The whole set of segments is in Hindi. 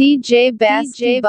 DJ Best DJ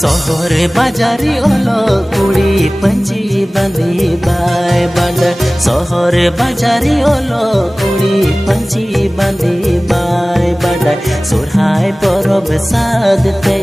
शहर बाजारी ओलो कुड़ी पंची बंदी बाय बंद। शहर बाजारी ओलो कुड़ी पंची बंदी बाय बंद। सुरहाय परब साद ते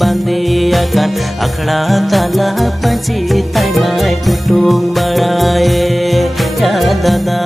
बंदी अकन। अखड़ा ताला पंची तैमाय कुटुंब बड़ाए। या दादा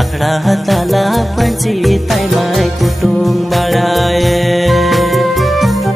अखड़ा ताला पंची तैमाय তাই মাই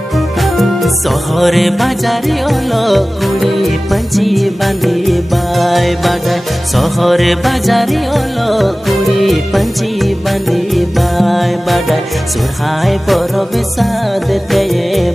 কুটুম বাড়ায়ে শহরে বাজারে হলো কুড়ি পঞ্চি বাঁধি বাই বাগায় শহরে বাজারে হলো কুড়ি পঞ্চি বাঁধি বাই বাগায় সুরহাই পরব সাদতে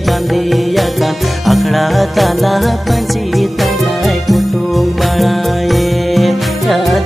বাঁধি আকান আখড়া তালা পঞ্চি তালাই কুটুম বাড়ায়ে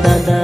দাদা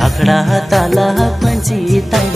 আখড়া তালা পঞ্চি তালাই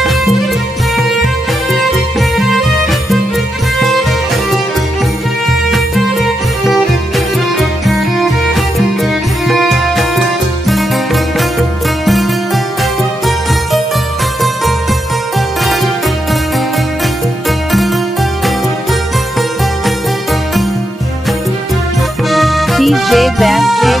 DJ Best K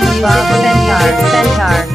Music centaur, centaur.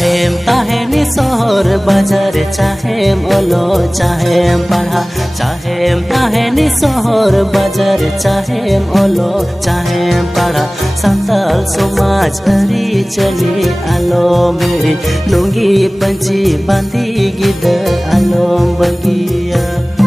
चाहेम ताहेनी शहर बाज़ार, चाहेम ओलो, चाहेम पढ़ा, चाहेम ताहेनी शहर बाज़ार, चाहेम ओलो, चाहेम पढ़ा। संताल समाज अरी चली आलो मेरी, लुंगी पंची बांधी गिद आलो बगिया।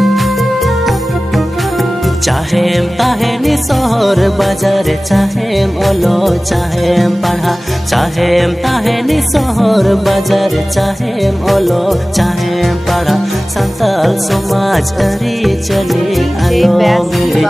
चाहेम ताहेनी शहर बाज़ार चाहेम ओलो चाहेम पढ़ा चाहेम ताहेनी शहर बाज़ार चाहेम ओलो चाहेम पढ़ा। संताल समाज अरी चली आलो मेरी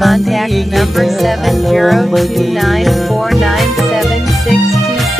Contact number गिद आलो बगिया।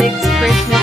7029497626 Krishna